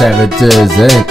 Savages Inc.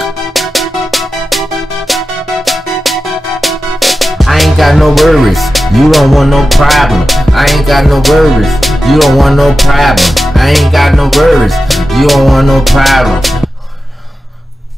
I ain't got no worries, you don't want no problem. I ain't got no worries, you don't want no problem. I ain't got no worries, you don't want no problem.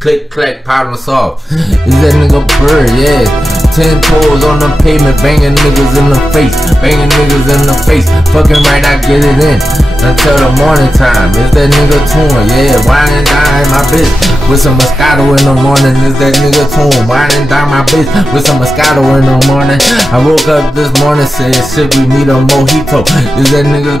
Click, clack, problem solved. Is that nigga bird, yeah. Ten toes on the pavement, banging niggas in the face, banging niggas in the face. Fucking right, I get it in until the morning time. Is that nigga tune, yeah. Wine and dine my bitch with some Moscato in the morning. Is that nigga tune? Wine and dine my bitch with some Moscato in the morning. I woke up this morning said, shit, we need a mojito. Is that nigga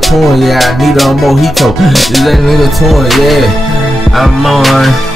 tune? Yeah, I need a mojito. Is that nigga tune? Yeah, I'm on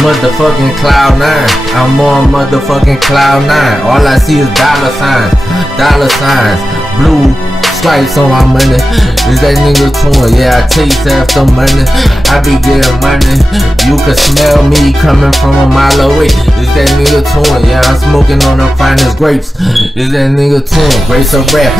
motherfucking cloud nine. I'm on motherfucking cloud nine. All I see is dollar signs, dollar signs, blue stripes on my money. Is that nigga torn? Yeah, I taste after money. I be getting money. You can smell me coming from a mile away. Is that nigga torn? Yeah, I'm smoking on the finest grapes. Is that nigga torn? Grace of rap.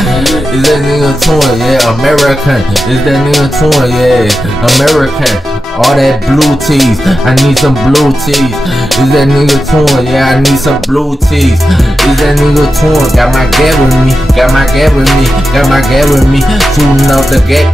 Is that nigga torn? Yeah, American. Is that nigga torn? Yeah, American. All that blue tees, I need some blue tees. Is that nigga torn? Yeah, I need some blue tees. Is that nigga torn? Got my gap with me, got my gap with me, got my gap with me. Shooting off the gate,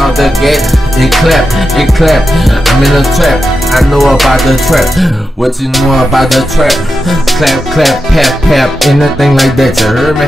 off the gate. It clap, it clap. I'm in a trap. I know about the trap. What you know about the trap? Clap, clap, pap, pap, anything like that. You heard me?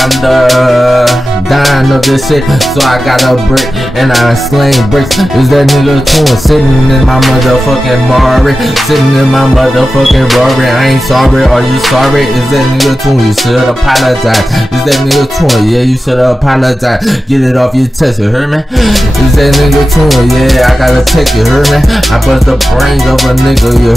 I'm the dying of this shit. So I got a brick and I sling bricks. Is that nigga tune sitting in my motherfucking Mari? Sitting in my motherfucking Rory. I ain't sorry. Are you sorry? Is that nigga tune? You should apologize. Is that nigga tune? Yeah, you should apologize. Get it off your chest. You heard me? Is that nigga tune? Yeah, I gotta take you heard me? I bust the brains of a nigga. You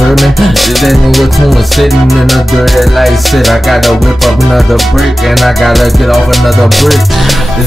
heard me? Is that nigga tune sitting in the dirty light shit? I gotta whip up another brick and I gotta get off another brick.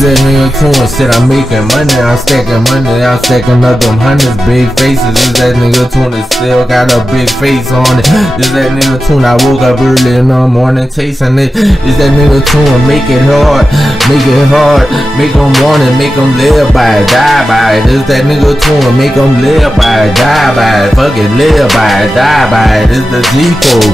That nigga tune shit? I'm making money, I'm stacking money, I'm stacking up them hundreds, big faces. Is that nigga tune that still got a big face on it? Is that nigga tune? I woke up early in the morning tasting it. Is that nigga tune? Make it hard, make it hard, make them want it, make them live by it, die by it. Is that nigga tune? Make them live by it, die by it, fucking live by it, die by it. Is the G code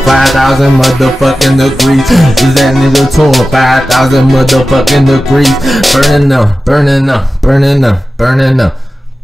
5,000 motherfucking degrees? Is that nigga tune? 5,000 motherfucking degrees burning up, burning up, burning up, burning up.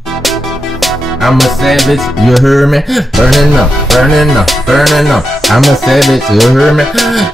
I'm a savage, you heard me? Burning up, burning up, burning up. I'm a savage, you heard me?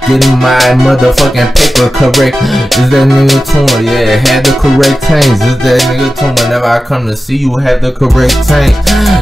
Getting my motherfucking paper correct. Is that nigga torn? Yeah, had the correct tanks. Is that nigga torn? Whenever I come to see you, have the correct tanks.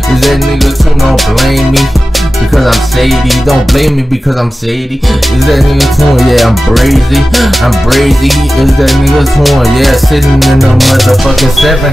Is that nigga torn? Don't blame me because I'm shady. Don't blame me because I'm shady. Is that nigga torn? Yeah, I'm brazy. I'm brazy. Is that nigga torn? Yeah, sitting in the motherfucking seven.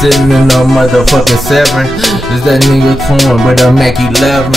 Sitting in the motherfucking seven. Is that nigga torn with a Mac 11?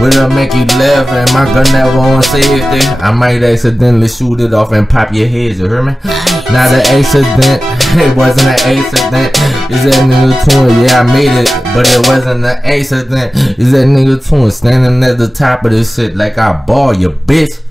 With a Mac 11. My gun never on safety. I might accidentally shoot it off and pop your head. You hear me? Not an accident. It wasn't an accident. Is that nigga torn? Yeah, I made it, but it wasn't an accident. Is that nigga torn? Standing standing at the top of this shit like I ball you, bitch.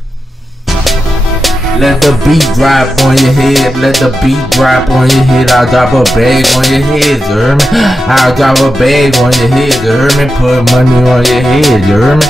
Let the beat drop on your head, let the beat drop on your head. I'll drop a bag on your head, you hear me? I'll drop a bag on your head, you hear me? Put money on your head, you hear me?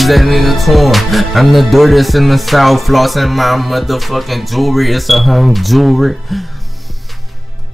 Is that nigga torn? I'm the dirtiest in the south, flossing my motherfucking jewelry. It's a hung jewelry.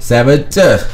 Saboteur.